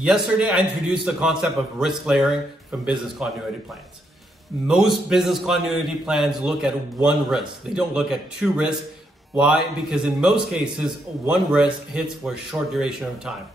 Yesterday, I introduced the concept of risk layering from business continuity plans. Most business continuity plans look at one risk. They don't look at two risks. Why? Because in most cases, one risk hits for a short duration of time.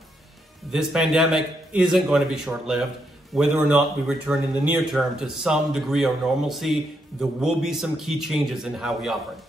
This pandemic isn't going to be short-lived. Whether or not we return in the near term to some degree of normalcy, there will be some key changes in how we operate.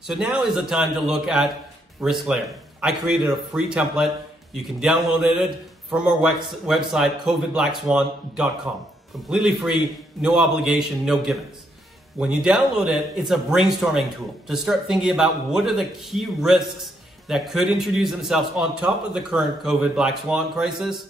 So now is the time to look at risk layering. I created a free template. You can download it from our website, covidblackswan.com. Completely free, no obligation, no givens. When you download it, it's a brainstorming tool to start thinking about what are the key risks that could introduce themselves on top of the current COVID Black Swan crisis,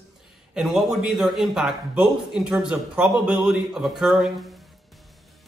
and what would be their impact both in terms of probability of occurring,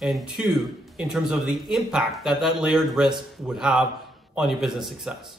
and two, in terms of the impact that that layered risk would have on your business success.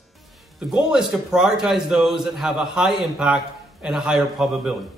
The goal is to prioritize those that have a high impact and a higher probability.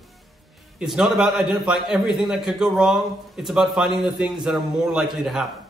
It's not about identifying everything that could go wrong. It's about finding the things that are more likely to happen.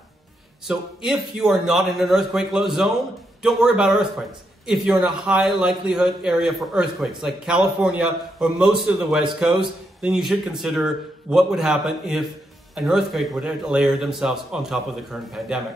So if you are not in an earthquake low zone, don't worry about earthquakes. If you're in a high likelihood area for earthquakes, like California or most of the West Coast, then you should consider what would happen if an earthquake would layer themselves on top of the current pandemic.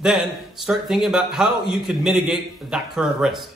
Then start thinking about how you could mitigate that current risk.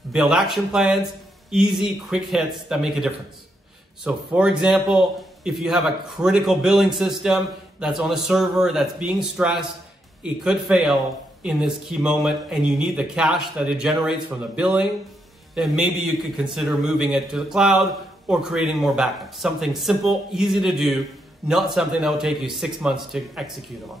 Build action plans, easy, quick hits that make a difference. So for example, if you have a critical billing system that's on a server that's being stressed, it could fail in this key moment and you need the cash that it generates from the billing, then maybe you could consider moving it to the cloud or creating more backups. Something simple, easy to do, not something that will take you six months to execute on.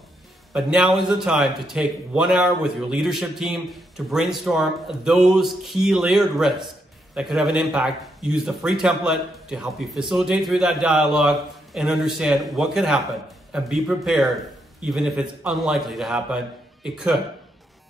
But now is the time to take one hour with your leadership team to brainstorm those key layered risks that could have an impact, use the free template to help you facilitate through that dialogue and understand what could happen and be prepared even if it's unlikely to happen, it could.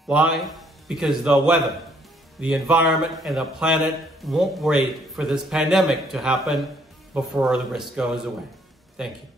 Why? Because the weather, the environment, and the planet won't wait for this pandemic to happen before the risk goes away. Thank you.